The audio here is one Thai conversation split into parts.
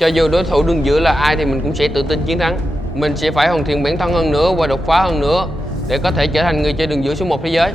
Cho dù đối thủ đường giữa là ai thì mình cũng sẽ tự tin chiến thắng. Mình sẽ phải hoàn thiện bản thân hơn nữa và đột phá hơn nữa để có thể trở thành người chơi đường giữa số 1 thế giới.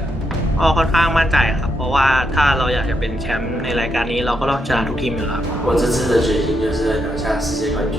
ก็ค่อนข้างมั่นใจครับ เพราะว่าถ้าเราอยากจะเป็นแชมป์ในรายการนี้เราก็ต้องชนะทุกทีมอยู่แล้วครับ 我这次的决心就是拿下世界冠军，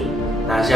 拿下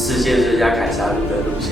世界最佳凯撒路的路线。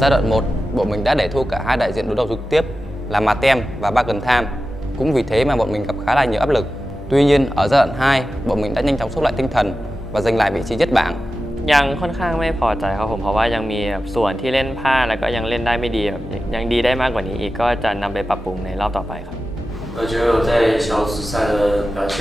giai đoạn 1, bọn mình đã để thua cả hai đại diện đối đầu trực tiếp là Matem và Bagan Tham. Cũng vì thế mà bọn mình gặp khá là nhiều áp lực. Tuy nhiên, ở giai đoạn 2, bọn mình đã nhanh chóng xúc lại tinh thần và giành lại vị trí nhất bảng. ยังค่อนข้างไม่พอใจครับผมเพราะว่ายังมีแบบส่วนที่เล่นพลาดแล้วก็ยังเล่นได้ไม่ดีแบบยังดีได้มากกว่านี้อีกก็จะนำไปปรับปรุงในรอบต่อไปครับ 我觉得我在小组赛的表现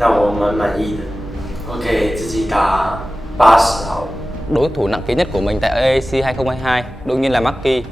让我蛮满意的，我给自己打八十好了。 Đối thủ nặng ký nhất của mình tại AAC 2022 đương nhiên là Maki.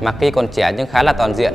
Maki còn trẻ nhưng khá là toàn diện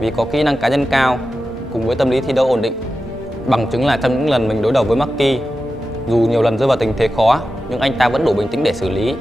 vì có kỹ năng cá nhân cao cùng với tâm lý thi đấu ổn định. Bằng chứng là trong những lần mình đối đầu với Maki, dù nhiều lần rơi vào tình thế khó nhưng anh ta vẫn đủ bình tĩnh để xử lý.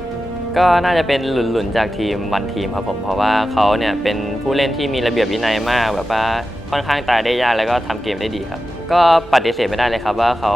ก็น่าจะเป็นหลุนๆจากทีมวันทีมครับผม เพราะว่าเขาเนี่ยเป็นผู้เล่นที่มีระเบียบวินัยมากแบบว่าค่อนข้างตายได้ยากแล้วก็ทำเกมได้ดีครับ ก็ปฏิเสธไม่ได้เลยครับว่าเขา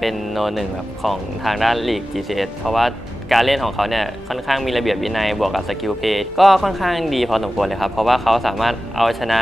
เป็นโนหนึ่งแบบของทางด้านลีก GCS เพราะว่า การเล่นของเขาเนี่ยค่อนข้างมีระเบียบวินัยบวกกับสกิลเพย์ก็ค่อนข้างดีพอสมควรเลยครับ เพราะว่าเขาสามารถเอาชนะ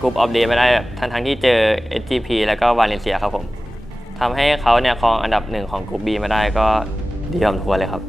กรุ๊ปออฟเดย์มาได้แบบทั้งๆที่เจอ SGP แล้วก็วาเลนเซียครับผมทำให้เขาเนี่ยครองอันดับหนึ่งของกรุ๊ป B มาได้ก็ดีพอสมควรเลยครับ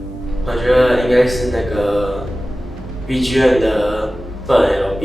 我觉得应该是那个 BGM 的 b LB，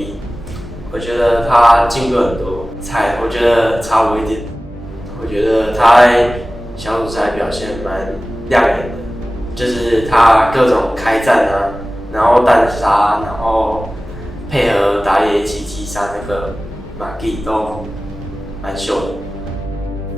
我觉得他进步很多，菜我觉得差我一点。我觉得他在小组赛表现蛮亮眼的， 就是他各种开战啊，然后单杀，然后配合打野一起击杀那个马蒂都蛮秀的。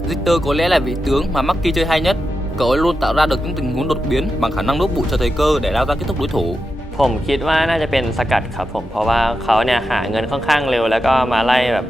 Victor có lẽ là vị tướng mà Maki chơi hay nhất. Cậu ấy luôn tạo ra được những tình huống đột biến bằng khả năng núp bụi cho thời cơ để lao ra kết thúc đối thủ. ผมคิดว่าน่าจะเป็นสกัดครับผม เพราะว่าเขาเนี่ยหาเงินค่อนข้างเร็ว แล้วก็มาไล่แบบ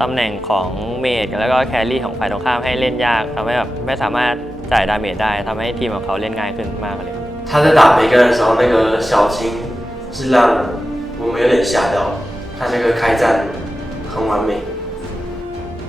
ตำแหน่งของเมดแล้วก็แครี่ของฝ่ายตรงข้ามให้เล่นยากทำให้แบบไม่สามารถ จ่ายดาเมจได้ทำให้ทีมของเขาเล่นง่ายขึ้นมากเลย 他在打每个人的时候，那个小青是让我们有点吓到，他那个开战很完美。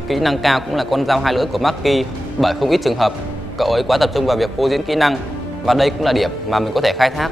Kỹ năng cao cũng là con dao hai lưỡi của Maki bởi không ít trường hợp cậu ấy quá tập trung vào việc phô diễn kỹ năng và đây cũng là điểm mà mình có thể khai thác.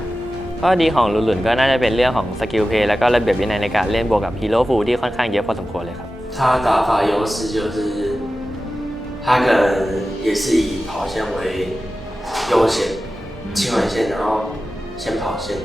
ข้อดีของหลุนๆก็น่าจะเป็นเรื่องของสกิลเพย์แล้วก็ระเบียบวินัยในการเล่นบวกกับฮีโร่ฟูลที่ค่อนข้างเยอะพอสมควรเลยครับ 他打法优势就是 他可能也是以跑线为优先，清完线然后先跑线。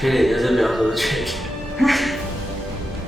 缺点就是没有什么缺点，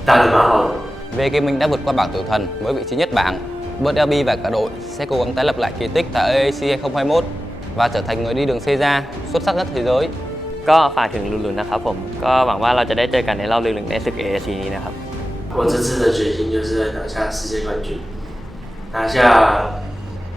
打得蛮好的。 Về Gaming đã vượt qua bảng tử thần với vị trí nhất bảng. Bird LB và cả đội sẽ cố gắng tái lập lại kỳ tích tại AAC 2021 và trở thành người đi đường Seiza xuất sắc nhất thế giới. ก็ฝากถึงหลุนๆนะครับผม ก็หวังว่าเราจะได้เจอกันในรอบลึกๆในศึก AAC นี้นะครับ 我这次的决心就是拿下世界冠军， 拿下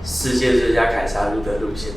世界最佳凯撒路的路线。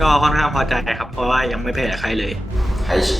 ก็ค่อนข้างพอใจครับ เพราะว่ายังไม่แพ้ใครเลย 还行，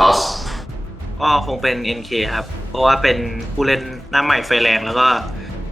八十。 ก็คงเป็น NK ครับ เพราะว่าเป็นผู้เล่นหน้าใหม่ไฟแรง แล้วก็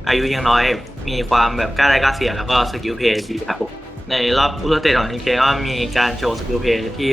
อายุยังน้อยมีความแบบกล้าได้กล้าเสีย แล้วก็สกิลเพย์ดีครับผม ในรอบอุลตร้าเตของ NK ก็มีการโชว์สกิลเพย์ที่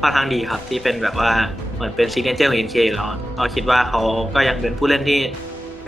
ค่อนข้างดีครับ ที่เป็นแบบว่าเหมือนเป็นซีเนเจอร์ของ NK อยู่แล้วก็คิดว่าเขาก็ยังเป็นผู้เล่นที่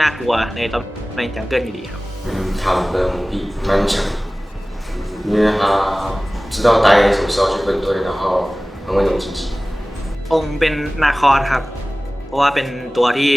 น่ากลัวในตำในจังเกิลอยู่ดีครับ 嗯，他的能力蛮强的，因为他知道打野什么时候去分队，然后很会懂自己。 องค์เป็นนาคอสครับ เพราะว่าเป็นตัวที่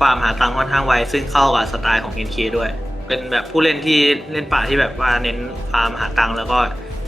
ฟาร์มหาตังค์ค่อนข้างไว ซึ่งเข้ากับสไตล์ของ NK ด้วย เป็นแบบผู้เล่นที่เล่นป่าที่แบบว่าเน้นฟาร์มหาตังค์แล้วก็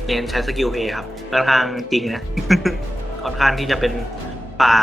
เน้นใช้สกิลเพย์ครับค่อนข้างจริงนะค่อนข้างที่จะเป็นป่า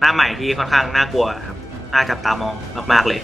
หน้าใหม่ที่ค่อนข้างน่ากลัวครับน่าจับตามองมากๆเลย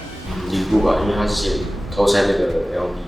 ดีกูกับยี่ห้าสิโทรใช้เลยเอลมี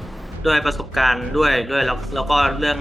ด้วยประสบการณ์ด้วยด้วยแล้วแล้วก็เรื่อง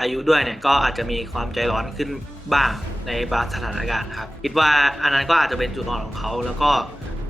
อายุด้วยเนี่ยก็อาจจะมีความใจร้อนขึ้นบ้างในบางสถานการณ์ครับ คิดว่าอันนั้นก็อาจจะเป็นจุดอ่อนของเขา แล้วก็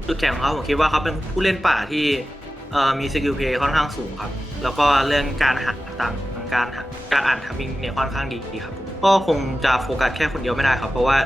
จุดแข็งของเขาผมคิดว่าเขาเป็นผู้เล่นป่าที่ เอ่อมีสกิลเพย์ค่อนข้างสูงครับ แล้วก็เรื่องการหาตังค์การหาการอ่านทัมมิ่งเนี่ยค่อนข้างดีครับผมก็คงจะโฟกัสแค่คนเดียวไม่ได้ครับ เพราะว่า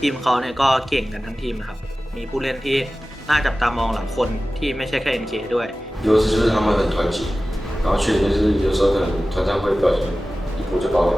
ทีมเขาเนี่ยก็เก่งกันทั้งทีมนะครับ มีผู้เล่นที่น่าจับตามองหลายคนที่ไม่ใช่แค่ NK ด้วย 优势就是他们很团结，然后缺点就是有时候可能团战会不小心一波就爆掉。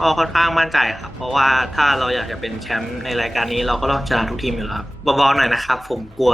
ก็ค่อนข้างมั่นใจครับ เพราะว่าถ้าเราอยากจะเป็นแชมป์ในรายการนี้เราก็ต้องชนะทุกทีมอยู่แล้วครับเบาๆหน่อยนะครับ ผมกลัว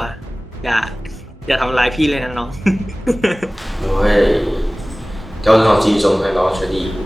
อย่า อย่าทำร้ายพี่เลยนะน้อง 我会调整好自己状态，然后全力以赴。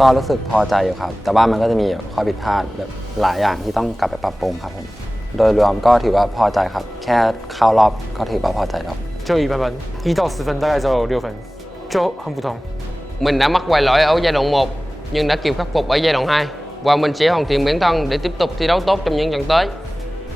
ก็รู้สึกพอใจอยู่ครับ แต่ว่ามันก็จะมีแบบข้อผิดพลาดแบบหลายอย่างที่ต้องกลับไปปรับปรุงครับผม โดยรวมก็ถือว่าพอใจครับ แค่เข้ารอบก็ถือว่าพอใจแล้ว 就一般般，一到十分大概只有六分，就很普通。 Mình đã mắc vài lỗi ở giai đoạn 1 nhưng đã kịp khắc phục ở giai đoạn 2 và mình sẽ hoàn thiện bản thân để tiếp tục thi đấu tốt trong những trận tới.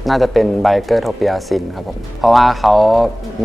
น่าจะเป็นไบเกอร์โทเปียซินครับผม เพราะว่าเขา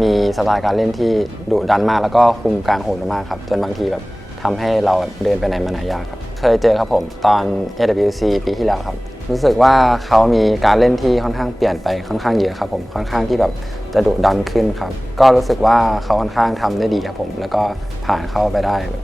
มีสไตล์การเล่นที่ดุดันมาก แล้วก็คุมกลางโหดมากครับ จนบางทีแบบทำให้เราเดินไปไหนมาไหนยากครับ เคยเจอครับผมตอน AWC ปีที่แล้วครับ รู้สึกว่าเขามีการเล่นที่ค่อนข้างเปลี่ยนไปค่อนข้างเยอะครับผมค่อนข้างที่แบบจะดุดันขึ้นครับ ก็รู้สึกว่าเขาค่อนข้างทำได้ดีครับผม แล้วก็ผ่านเข้าไปได้แบบ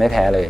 ไม่แพ้เลย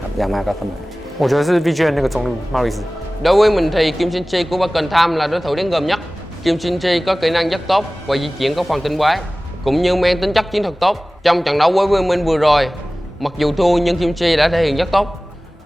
ครับ อย่างมากก็เสมอ 我觉得是 VGN 那个中路 Maris， Đối với mình thì Kim Shin Chi của Barken Tham là đối thủ đáng gờm nhất. Kim Shin Chi có kỹ năng rất tốt và di chuyển có phần tinh quái, cũng như mang tính chất chiến thuật tốt. Trong trận đấu với Viên Minh vừa rồi, mặc dù thua nhưng Kim Chi đã thể hiện rất tốt.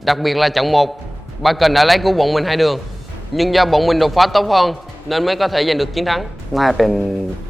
Đặc biệt là trận 1, Barken đã lấy cứu bọn mình hai đường. Nhưng do bọn mình đột phá tốt hơn nên mới có thể giành được chiến thắng. น่าจะเป็น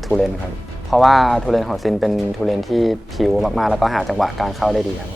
ทูเลนครับ เพราะว่าทูเลนของซินเป็นทูเลนที่ผิวมากๆ แล้วก็หาจังหวะการเข้าได้ดีครับผม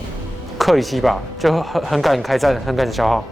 克里希吧，就很很敢开战，很敢消耗。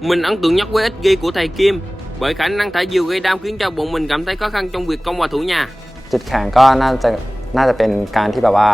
Mình ấn tượng nhất với XG của thầy Kim bởi khả năng thả diều gây đam khiến cho bọn mình cảm thấy khó khăn trong việc công hòa thủ nhà. จุดแข็งก็น่าจะน่าจะเป็นการที่แบบว่า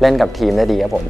เล่นกับทีมได้ดีครับผม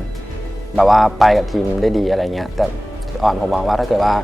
แบบว่าไปกับทีมได้ดีอะไรเงี้ย แต่จุดอ่อนผมมองว่าถ้าเกิดว่า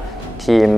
ทีม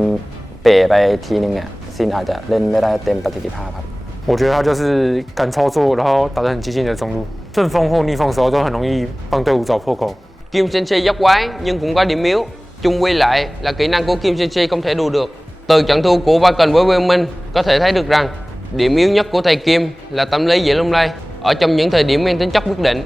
เป๋ไปทีนึงเนี่ยซินอาจจะเล่นไม่ได้เต็มประสิทธิภาพครับ 我觉得他就是敢操作，然后打得很激进的中路，顺风或逆风的时候都很容易帮队伍找破口。 Kim Sensei rất quái nhưng cũng có điểm yếu. Chung quy lại là kỹ năng của Kim Sensei không thể đùa được. Từ trận thua của Vaken với Viên Minh có thể thấy được rằng điểm yếu nhất của thầy Kim là tâm lý dễ lung lay ở trong những thời điểm mang tính chất quyết định.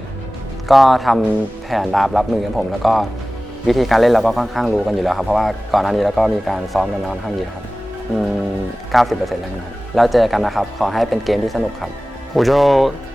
ก็ทำแผนรับรับมือกับผม แล้วก็วิธีการเล่นเราก็ค่อนข้างรู้กันอยู่แล้วครับ เพราะว่าก่อนหน้านี้เราก็มีการซ้อมกันมาค่อนข้างเยอะครับอืม90%แล้วนะครับแล้วเจอกันนะครับ ขอให้เป็นเกมที่สนุกครับ 我就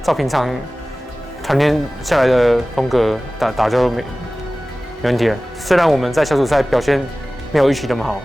照平常 团练下来的风格打打就没没问题了。虽然我们在小组赛表现没有预期那么好，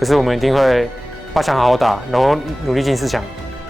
可是我们一定会八强好好打，然后努力进四强。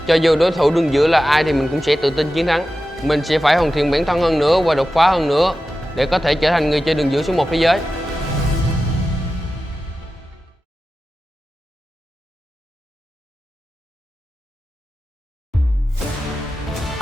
Cho dù đối thủ đường giữa là ai thì mình cũng sẽ tự tin chiến thắng. Mình sẽ phải hoàn thiện bản thân hơn nữa và đột phá hơn nữa để có thể trở thành người chơi đường giữa số 1 thế giới.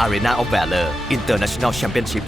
Arena of Valor International Championship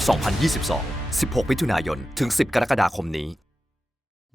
2022 16 มิถุนายน ถึง 10 กรกฎาคมนี้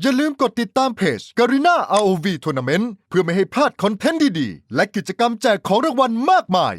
อย่าลืมกดติดตามเพจ Garena ROV Tournament เพื่อไม่ให้พลาดคอนเทนต์ดี ๆ และกิจกรรมแจกของรางวัลมากมาย